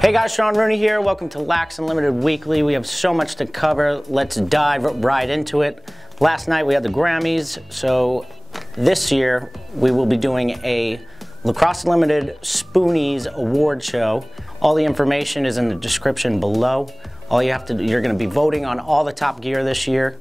Hey guys, Sean Rooney here. Welcome to Lax Unlimited Weekly. We have so much to cover. Let's dive right into it. Last night we had the Grammys, so this year we will be doing a Lacrosse Unlimited Spoonies award show. All the information is in the description below. All you have to do, you're going to be voting on all the top gear this year.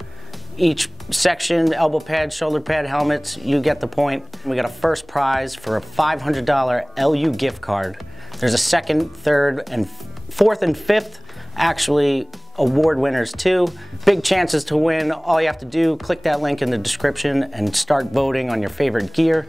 Each section, elbow pad, shoulder pad, helmets, you get the point. We got a first prize for a $500 LU gift card. There's a second, third, and fourth and fifth actually award winners too. Big chances to win. All you have to do, click that link in the description and start voting on your favorite gear.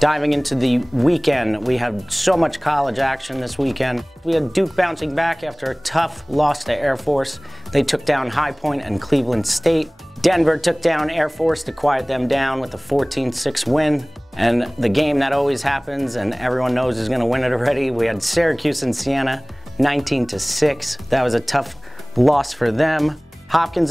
Diving into the weekend, we had so much college action this weekend. We had Duke bouncing back after a tough loss to Air Force. They took down High Point and Cleveland State. Denver took down Air Force to quiet them down with a 14-6 win. And the game that always happens and everyone knows is gonna win it already, we had Syracuse and Siena 19 to 6. That was a tough loss for them. Hopkins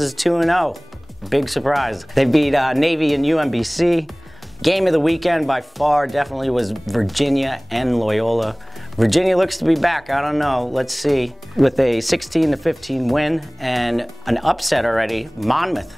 is 2-0. Big surprise. They beat uh, Navy and UMBC. Game of the weekend by far definitely was Virginia and Loyola. Virginia looks to be back, I don't know, let's see. With a 16 to 15 win and an upset already, Monmouth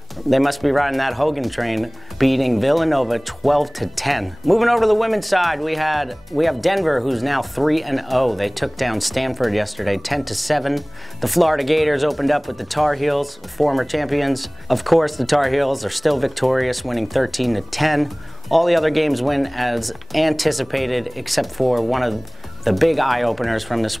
they must be riding that Hogan train, beating Villanova 12 to 10. Moving over to the women's side, we had we have Denver, who's now 3 and 0. They took down Stanford yesterday, 10 to 7. The Florida Gators opened up with the Tar Heels, former champions. Of course, the Tar Heels are still victorious, winning 13 to 10. All the other games win as anticipated, except for one of the big eye openers from this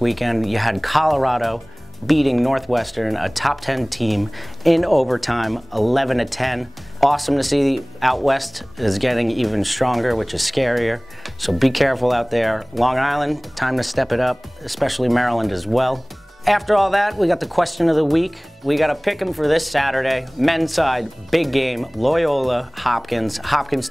weekend. You had Colorado beating Northwestern, a top 10 team, in overtime, 11 to 10. Awesome to see the out west is getting even stronger, which is scarier. So be careful out there. Long Island, time to step it up, especially Maryland as well. After all that, we got the question of the week. We got to pick them for this Saturday. Men's side, big game, Loyola, Hopkins. Hopkins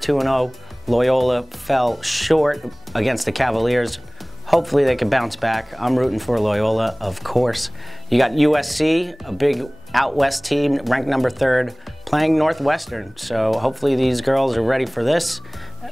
2-0. Loyola fell short against the Cavaliers. Hopefully they can bounce back. I'm rooting for Loyola, of course. You got USC, a big out west team, ranked number third, playing Northwestern. So hopefully these girls are ready for this.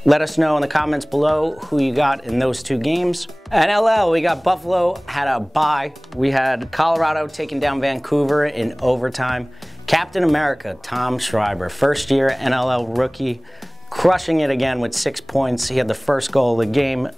Let us know in the comments below who you got in those two games. NLL, we got Buffalo had a bye. We had Colorado taking down Vancouver in overtime. Captain America, Tom Schreiber, first year NLL rookie, crushing it again with six points. He had the first goal of the game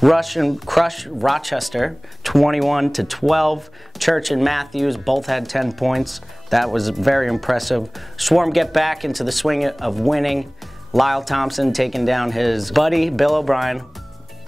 Rush and Crush Rochester 21 to 12. Church and Matthews both had 10 points. That was very impressive. Swarm get back into the swing of winning. Lyle Thompson taking down his buddy Bill O'Brien.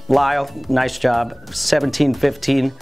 Lyle, nice job. 17-15.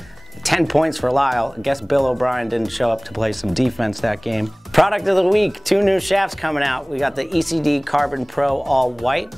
10 points for Lyle. I guess Bill O'Brien didn't show up to play some defense that game. Product of the week, two new shafts coming out. We got the ECD Carbon Pro All White.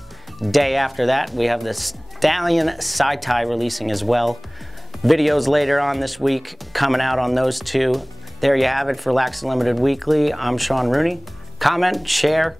Day after that, we have this Stallion side tie releasing as well. Videos later on this week coming out on those two. There you have it for Lax Unlimited Weekly. I'm Sean Rooney. Comment, share.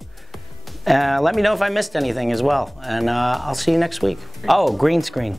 Uh, let me know if I missed anything as well. And uh, I'll see you next week. Oh, green screen.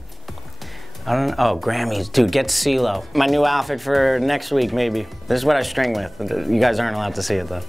I don't know. Oh, Grammys. Dude, get CeeLo. My new outfit for next week, maybe. This is what I string with. You guys aren't allowed to see it, though.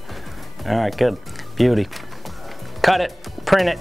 All right, good. Beauty. Cut it. Print it.